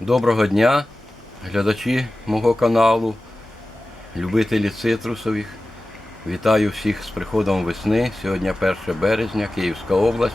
Доброго дня, глядачі мого каналу, любителі цитрусових. Вітаю всіх з приходом весни. Сьогодні 1 березня, Київська область.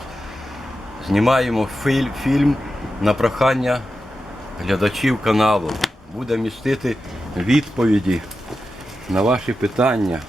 Знімаємо філь- фільм на прохання глядачів каналу. Буде містити відповіді на ваші питання.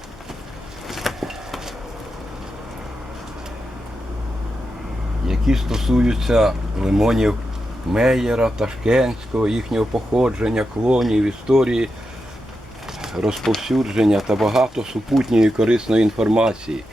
які стосуються лимонів Меєра, Ташкентського, їхнього походження, клонів, історії, розповсюдження та багато супутньої корисної інформації.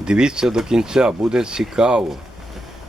Дивіться до кінця, буде цікаво.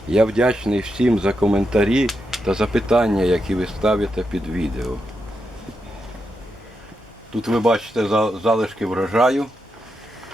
Я вдячний всім за коментарі та запитання, які ви ставите під відео. Тут ви бачите залишки врожаю.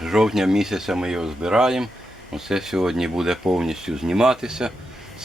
З жовтня місяця ми його збираємо. Оце сьогодні буде повністю зніматися.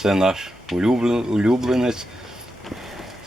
Це наш улюбленець,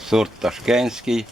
сорт Ташкентський.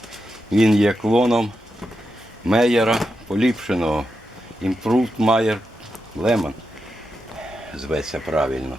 Він є клоном Меєра поліпшеного. Improved Meyer Lemon. Зветься правильно.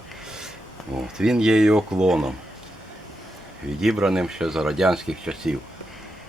От. Він є його клоном. Відібраним ще за радянських часів.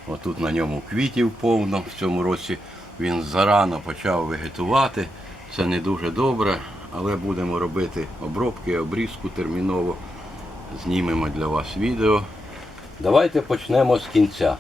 Отут на ньому квітів повно. В цьому році він зарано почав вегетувати. Це не дуже добре, але будемо робити обробки, обрізку терміново. Знімемо для вас відео. Давайте почнемо з кінця.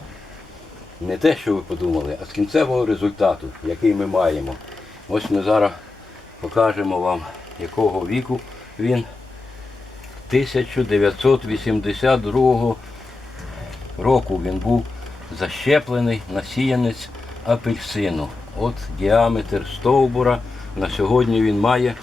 Не те, що ви подумали, а з кінцевого результату, який ми маємо. Ось ми зараз покажемо вам, якого віку він 1982 року він був защеплений насіянець апельсину. От діаметр стовбура на сьогодні він має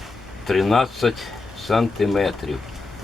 13 сантиметрів.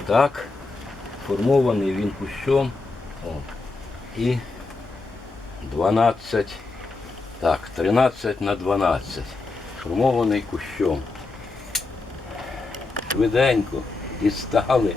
Так, формований він кущом. О, і 12, так, 13 на 12. Формований кущом. Швиденько дістали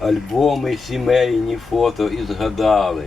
альбоми сімейні фото і згадали,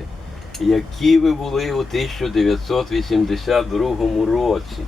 які ви були у 1982 році.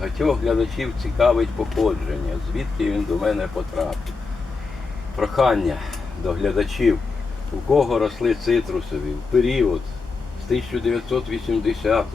Багатьох глядачів цікавить походження, звідки він до мене потрапив. Прохання до глядачів, у кого росли цитрусові в період з 1980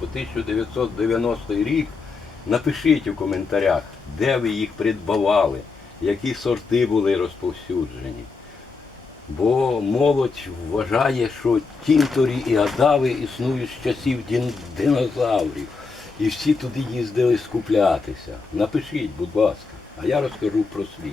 по 1990 рік, напишіть у коментарях, де ви їх придбавали, які сорти були розповсюджені. Бо молодь вважає, що тінторі і адави існують з часів динозаврів. І всі туди їздили скуплятися. Напишіть, будь ласка, а я розкажу про свій.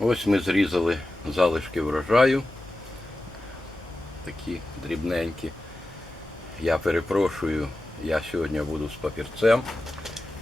Ось ми зрізали залишки врожаю. Такі дрібненькі. Я перепрошую, я сьогодні буду з папірцем,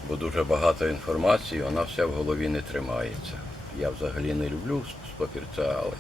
бо дуже багато інформації, вона вся в голові не тримається. Я взагалі не люблю з папірця, але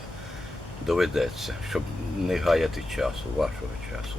доведеться, щоб не гаяти часу, вашого часу.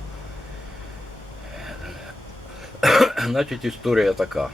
Значить, історія така.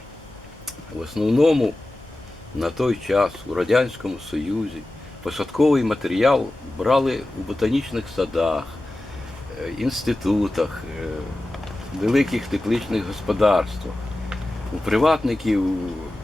В основному на той час у Радянському Союзі посадковий матеріал брали у ботанічних садах, е, інститутах, е, великих тепличних господарствах. У приватників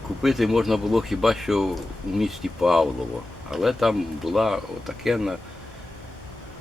купити можна було хіба що у місті Павлово, але там була отакенна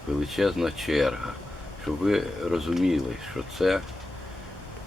величезна черга, щоб ви розуміли, що це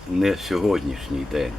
не сьогоднішній день.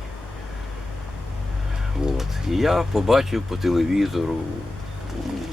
От. І я побачив по телевізору,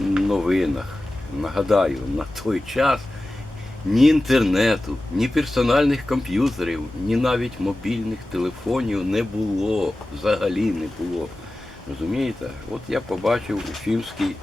в новинах. Нагадаю, на той час ні інтернету, ні персональних комп'ютерів, ні навіть мобільних телефонів не було. Взагалі не було. Розумієте? От я побачив Уфімський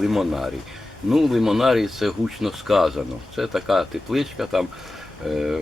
лимонарій. Ну, лимонарій це гучно сказано. Це така тепличка там, е,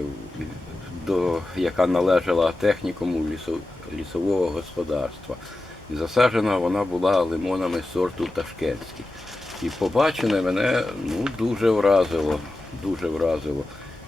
до, яка належала технікуму лісо- лісового господарства. І засаджена вона була лимонами сорту Ташкентський. І побачене мене ну, дуже вразило, дуже вразило.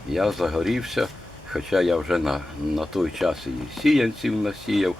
Я загорівся, хоча я вже на, на той час і сіянців насіяв,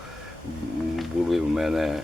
були в мене,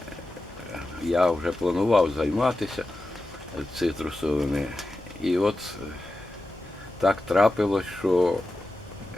я вже планував займатися цитрусовими. І от так трапилось, що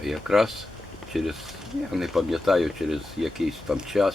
якраз через, я не пам'ятаю, через якийсь там час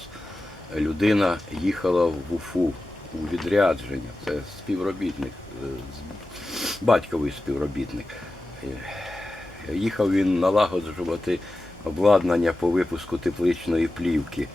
людина їхала в Уфу у відрядження. Це співробітник е, батьковий співробітник. Е, Їхав він налагоджувати обладнання по випуску тепличної плівки.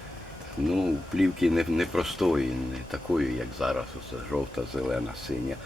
Ну, плівки не, не простої, не такої, як зараз, оце жовта, зелена, синя.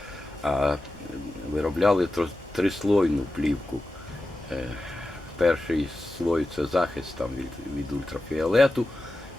А виробляли трислойну плівку. Перший слой це захист там, від, від ультрафіолету,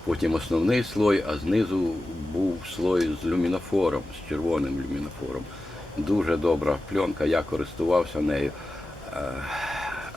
потім основний слой, а знизу був слой з люмінофором, з червоним люмінофором. Дуже добра пленка, я користувався нею, Е,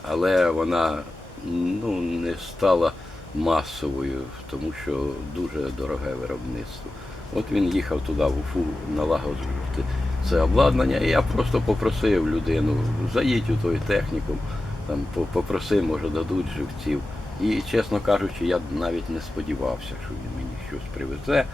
але вона ну, не стала масовою, тому що дуже дороге виробництво. От він їхав туди, в Уфу, налагоджувати це обладнання, і я просто попросив людину, заїдь у той технікум, там попроси, може дадуть живців. І, чесно кажучи, я навіть не сподівався, що він мені щось привезе.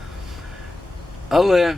Але,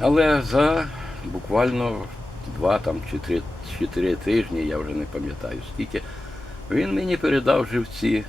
але за буквально два там, чи три, чи тижні, я вже не пам'ятаю скільки, він мені передав живці.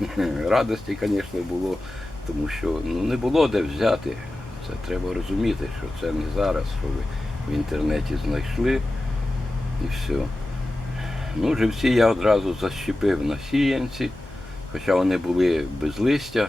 Радості, звісно, було, тому що ну, не було де взяти. Це треба розуміти, що це не зараз, що ви в інтернеті знайшли і все. Ну, живці я одразу защепив на сіянці, хоча вони були без листя.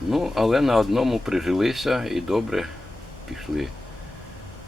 Ну, але на одному прижилися і добре пішли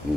у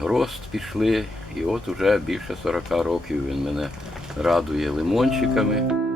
рост пішли. І от уже більше 40 років він мене радує лимончиками.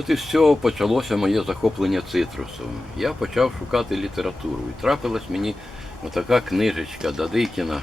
От із цього почалося моє захоплення цитрусом. Я почав шукати літературу. І трапилась мені отака книжечка Дадикіна.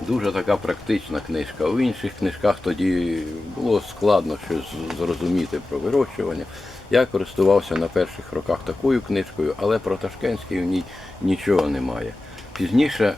Дуже така практична книжка. У інших книжках тоді було складно щось зрозуміти про вирощування. Я користувався на перших роках такою книжкою, але про Ташкентський в ній нічого немає. Пізніше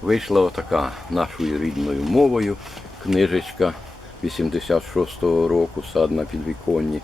вийшла отака нашою рідною мовою книжечка 86-го року Сад на підвіконні.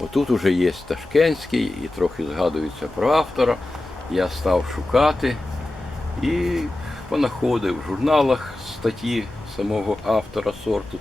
Отут уже є Ташкентський і трохи згадується про автора. Я став шукати і понаходив в журналах статті самого автора сорту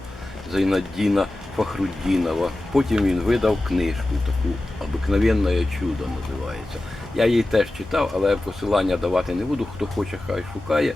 Зайнаддіна Фахруддінова. Потім він видав книжку, таку обикновенне чудо називається. Я її теж читав, але посилання давати не буду. Хто хоче, хай шукає.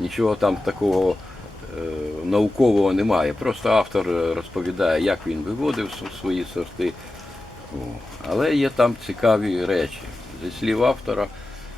Нічого там такого е, наукового немає. Просто автор е, розповідає, як він виводив свої сорти. Але є там цікаві речі. Зі слів автора,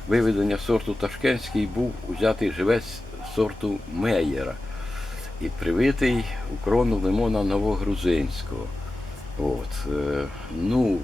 виведення сорту Ташкентський був узятий живець сорту Меєра і привитий у крону лимона новогрузинського. От, е, ну,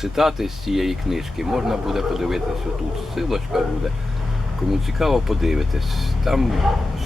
цитати з цієї книжки можна буде подивитися тут. Силочка буде. Кому цікаво, подивитись. Там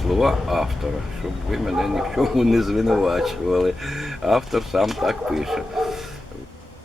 слова автора, щоб ви мене ні в чому не звинувачували. Автор сам так пише.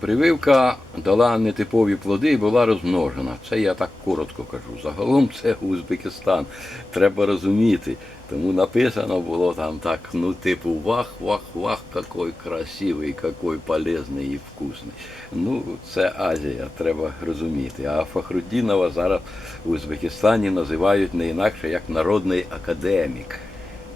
Прививка дала нетипові плоди і була розмножена. Це я так коротко кажу. Загалом це Узбекистан. Треба розуміти. Тому написано було там так, ну типу, вах, вах, вах, какой красивий, какой полезний і вкусний. Ну, це Азія, треба розуміти. А Фахруддінова зараз в Узбекистані називають не інакше як народний академік.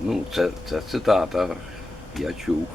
Ну, це, це цитата, я чув.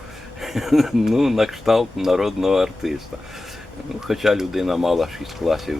ну, на кшталт народного артиста. Ну, хоча людина мала 6 класів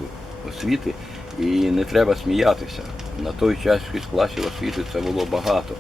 освіти, і не треба сміятися. На той час 6 класів освіти це було багато.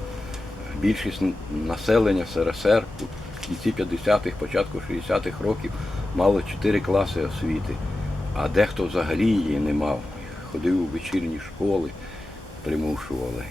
Більшість населення СРСР в кінці 50-х, початку 60-х років мало 4 класи освіти, а дехто взагалі її не мав. Ходив у вечірні школи, примушували.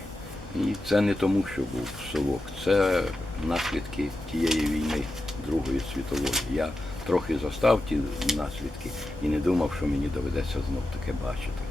І це не тому, що був совок, це наслідки тієї війни Другої світової. Я трохи застав ті наслідки і не думав, що мені доведеться знов таке бачити.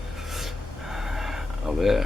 Але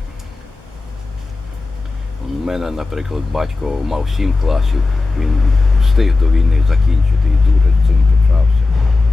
у мене, наприклад, батько мав сім класів, він встиг до війни закінчити і дуже цим пишався,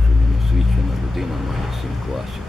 що він освічена людина має сім класів.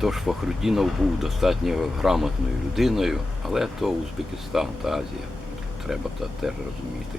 Тож Фахрудінов був достатньо грамотною людиною, але то Узбекистан та Азія. Треба та теж розуміти.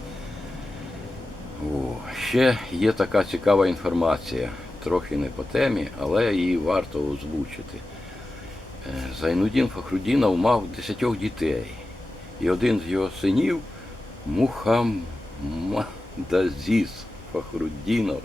О, ще є така цікава інформація, трохи не по темі, але її варто озвучити. Е, Зайнудін Фахрудінов мав десятьох дітей. І один з його синів Мухаммадазіз Фахрудінов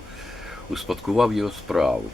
успадкував його справу.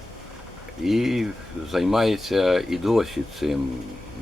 І займається і досі цим.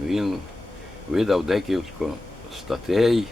Він видав декілька статей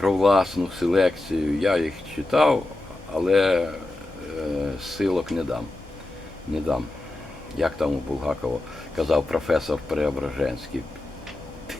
про власну селекцію. Я їх читав, але е, силок не дам. Не дам. Як там у Булгакова казав професор Преображенський,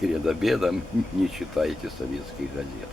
перед обедом не читайте совєтських газет.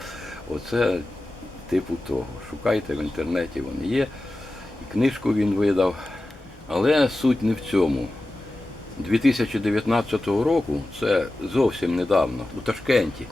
Оце типу того. Шукайте в інтернеті, вони є. І книжку він видав. Але суть не в цьому. 2019 року, це зовсім недавно, у Ташкенті,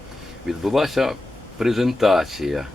відбулася презентація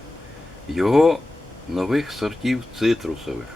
його нових сортів цитрусових.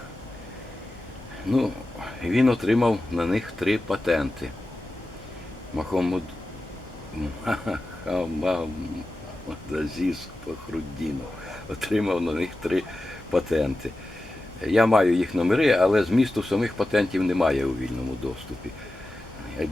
Ну, він отримав на них три патенти. Махомуд Махамадазіз Фахруддінов отримав на них три патенти. Я маю їх номери, але змісту самих патентів немає у вільному доступі.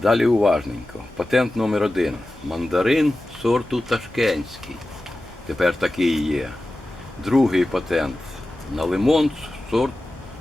Далі уважненько. Патент номер один. Мандарин сорту Ташкентський. Тепер такий є. Другий патент на лимон сорт,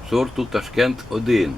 сорту Ташкент 1.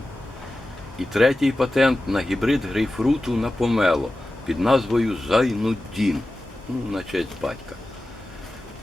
І третій патент на гібрид грейпфруту на помело під назвою Зайнуддін. Ну, на честь батька.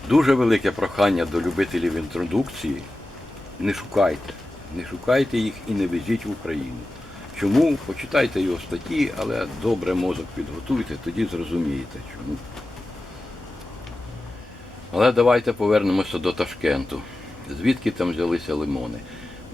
Дуже велике прохання до любителів інтродукції. Не шукайте. Не шукайте їх і не везіть в Україну. Чому? Почитайте його статті, але добре мозок підготуйте, тоді зрозумієте чому. Але давайте повернемося до Ташкенту. Звідки там взялися лимони?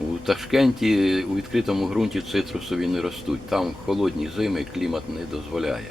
У Ташкенті у відкритому ґрунті цитрусові не ростуть. Там холодні зими, клімат не дозволяє.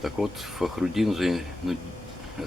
Так от Фахрудін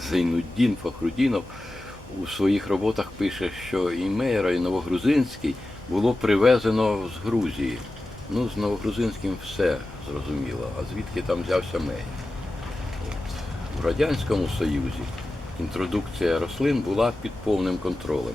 Зайнуддін Фахрудінов у своїх роботах пише, що і Мейера, і Новогрузинський було привезено з Грузії. Ну, з Новогрузинським все зрозуміло. А звідки там взявся Мейер? От. В Радянському Союзі інтродукція рослин була під повним контролем.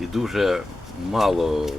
І дуже мало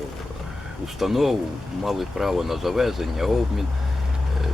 установ мали право на завезення, обмін е,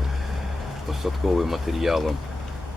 посадковим матеріалом.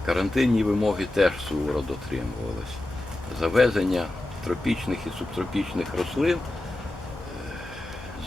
Карантинні вимоги теж суворо дотримувалися. Завезення тропічних і субтропічних рослин е,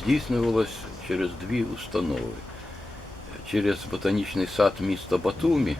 здійснювалось через дві установи. Через ботанічний сад міста Батумі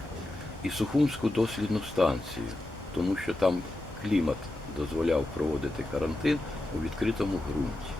і Сухумську дослідну станцію, тому що там клімат дозволяв проводити карантин у відкритому ґрунті.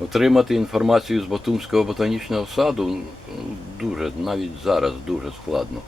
Отримати інформацію з Батумського ботанічного саду ну, дуже, навіть зараз дуже складно.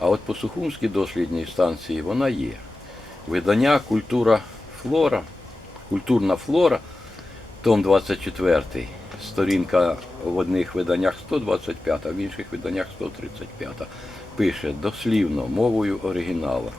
А от по Сухумській дослідній станції вона є. Видання Культура флора, культурна флора, том 24, сторінка в одних виданнях 125, а в інших виданнях 135. Пише дослівно мовою оригінала.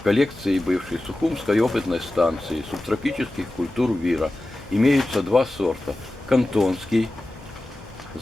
В коллекции бывшей Сухумской опытной станции субтропических культур Вира имеются два сорта. Кантонский,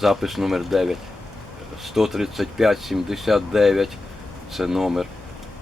запис номер 9, 135-79, це номер,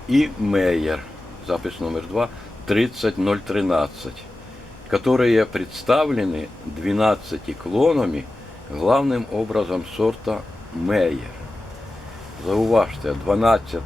і Мейер, запис номер 2, 30013, которые представлены 12 клонами, главным образом сорта Мейер. Зауважте, 12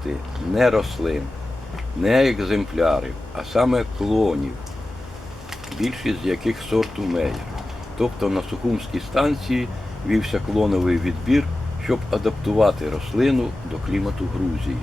не рослин, не екземплярів, а саме клонів, більшість з яких сорту Мейер. Тобто на Сухумській станції вівся клоновий відбір, щоб адаптувати рослину до клімату Грузії.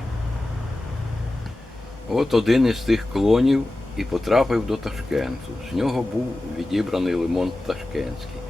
От один із тих клонів і потрапив до Ташкенту. З нього був відібраний лимон ташкентський.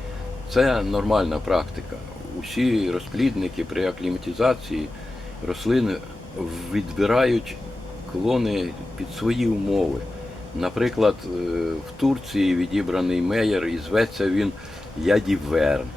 Це нормальна практика. Усі розплідники при акліматизації рослини відбирають клони під свої умови. Наприклад, е, в Турції відібраний меєр і зветься він Ядіверн.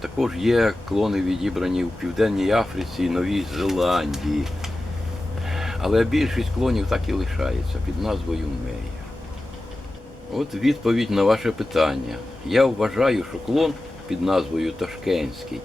Також є клони відібрані в Південній Африці і Новій Зеландії. Але більшість клонів так і лишається під назвою Мейєр. От відповідь на ваше питання. Я вважаю, що клон під назвою Ташкентський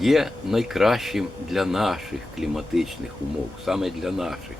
є найкращим для наших кліматичних умов, саме для наших.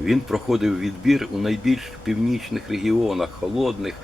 Він проходив відбір у найбільш північних регіонах, холодних,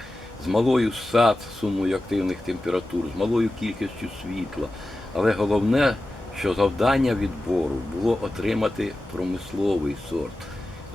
з малою сад сумою активних температур, з малою кількістю світла. Але головне, що завдання відбору було отримати промисловий сорт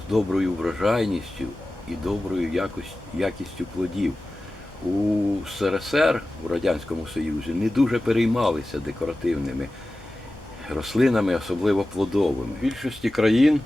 з доброю врожайністю і доброю якістю плодів. У СРСР у Радянському Союзі не дуже переймалися декоративними рослинами, особливо плодовими. В більшості країн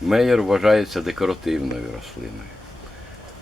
меєр вважається декоративною рослиною.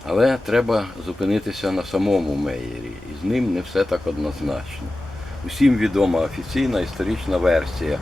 Але треба зупинитися на самому меєрі, і з ним не все так однозначно. Усім відома офіційна історична версія.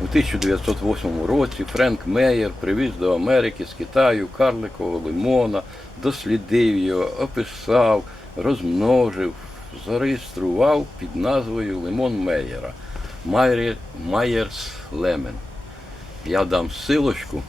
У 1908 році Френк Меєр привіз до Америки з Китаю карликового лимона, дослідив його, описав, розмножив, зареєстрував під назвою Лимон Меєра Майерс Лемен. Я дам силочку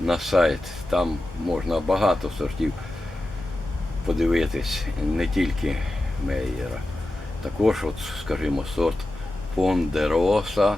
на сайт, там можна багато сортів подивитись, не тільки Мейєра. Також, от, скажімо, сорт Пондероса.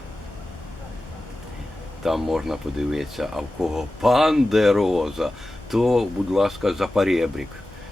Там можна подивитися, а в кого пандероза, то, будь ласка, за паребрік.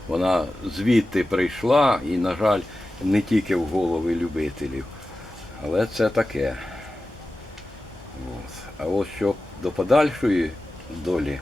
Вона звідти прийшла і, на жаль, не тільки в голови любителів. Але це таке. От. А от що до подальшої долі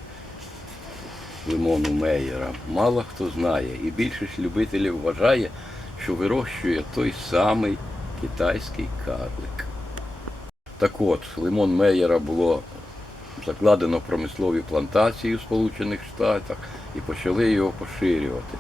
лимону Мейєра мало хто знає. І більшість любителів вважає, що вирощує той самий китайський карлик. Так от, лимон Мейєра було закладено в промислові плантації у Сполучених Штатах і почали його поширювати.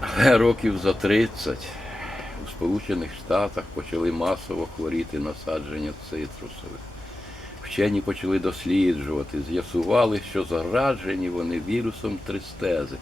Але років за 30 у Сполучених Штатах почали масово хворіти насадження цитрусових. Вчені почали досліджувати, з'ясували, що заражені вони вірусом тристези,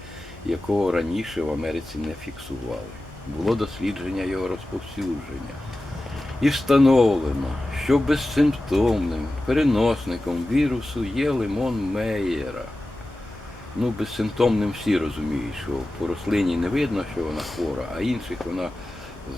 якого раніше в Америці не фіксували. Було дослідження його розповсюдження. І встановлено, що безсимптомним переносником вірусу є лимон Мейєра. Ну, безсимптомним всі розуміють, що по рослині не видно, що вона хвора, а інших вона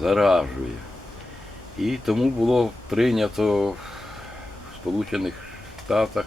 заражує. І тому було прийнято в Сполучених Штатах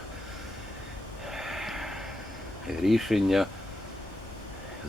рішення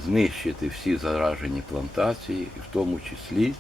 знищити всі заражені плантації, в тому числі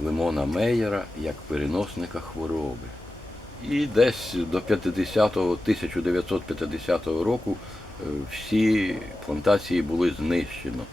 лимона Мейєра як переносника хвороби. І десь до 50-го, 1950 року е, всі плантації були знищено.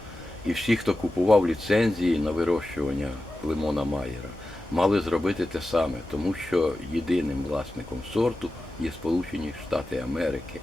І всі, хто купував ліцензії на вирощування лимона Майера, мали зробити те саме, тому що єдиним власником сорту є Сполучені Штати Америки.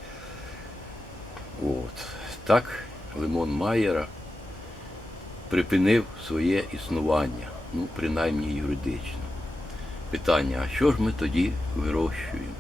От. Так лимон Майера припинив своє існування, ну, принаймні юридично. Питання, а що ж ми тоді вирощуємо?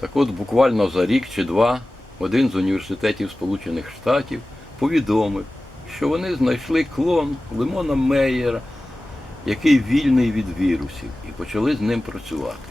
Так от буквально за рік чи два один з університетів Сполучених Штатів повідомив, що вони знайшли клон лимона Мейєра, який вільний від вірусів, і почали з ним працювати.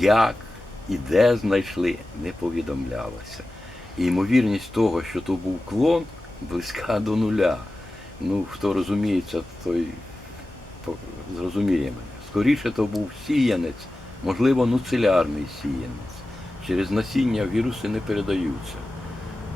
Як і де знайшли, не повідомлялося. І ймовірність того, що то був клон, близька до нуля. Ну, хто розуміється, той зрозуміє мене. Скоріше то був сіянець, можливо, нуцелярний сіянець. Через насіння віруси не передаються.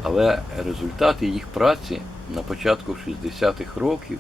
Але результати їх праці на початку 60-х років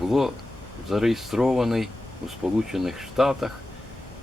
було зареєстрований у Сполучених Штатах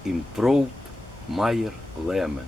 Improved Meyer Lemon,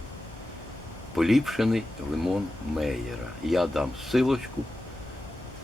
поліпшений лимон Мейєра. Я дам силочку,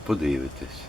подивитесь.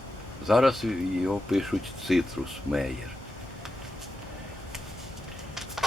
Зараз його пишуть цитрус Мейєр.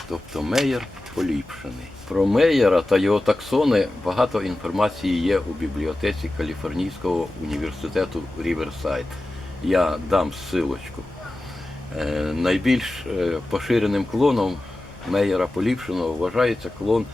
Тобто Мейєр поліпшений. Про Мейєра та його таксони багато інформації є у бібліотеці Каліфорнійського університету Ріверсайд. Я дам ссилочку. Е, найбільш е, поширеним клоном Мейєра поліпшеного вважається клон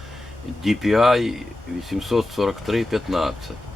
DPI 84315.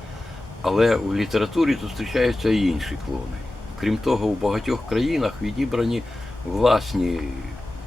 Але у літературі зустрічаються і інші клони. Крім того, у багатьох країнах відібрані власні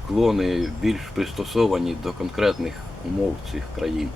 клони більш пристосовані до конкретних умов цих країн.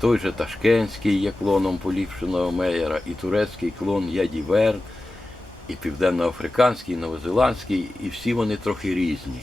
Той же Ташкентський є клоном поліпшеного меєра, і турецький клон Ядівер, і південноафриканський, і новозеландський, і всі вони трохи різні.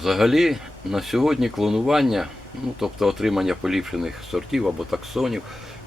Взагалі, на сьогодні клонування, ну тобто отримання поліпшених сортів або таксонів,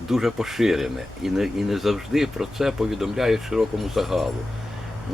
дуже поширене. І не, і не завжди про це повідомляють широкому загалу.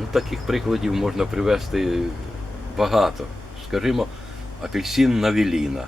Ну, таких прикладів можна привести багато. Скажімо, апельсин Навіліна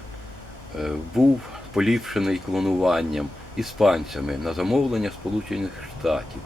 е, був поліпшений клонуванням іспанцями на замовлення Сполучених Штатів.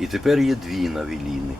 І тепер є дві навіліни.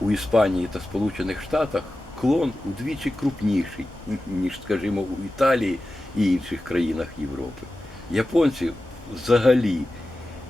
У Іспанії та Сполучених Штатах клон удвічі крупніший, ніж, скажімо, у Італії і інших країнах Європи. Японці взагалі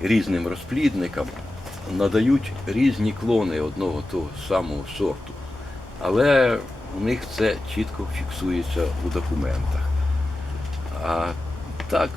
різним розплідникам надають різні клони одного того самого сорту. Але у них це чітко фіксується у документах. А так,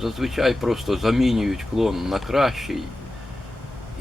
зазвичай просто замінюють клон на кращий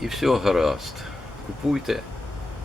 і все гаразд. Купуйте.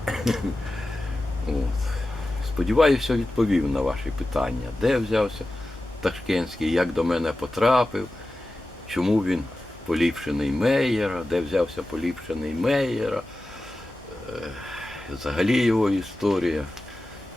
От. Сподіваюся, відповів на ваші питання, де взявся Ташкентський, як до мене потрапив, чому він поліпшений Мейєра, де взявся поліпшений Мейєра, е, взагалі його історія,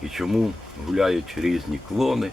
і чому гуляють різні клони.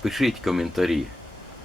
Пишіть коментарі.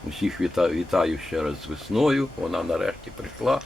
Усіх вітаю, вітаю ще раз з весною. Вона нарешті прийшла.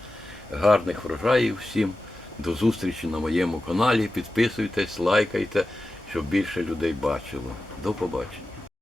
Гарних врожаїв всім. До зустрічі на моєму каналі. Підписуйтесь, лайкайте, щоб більше людей бачило. До побачення.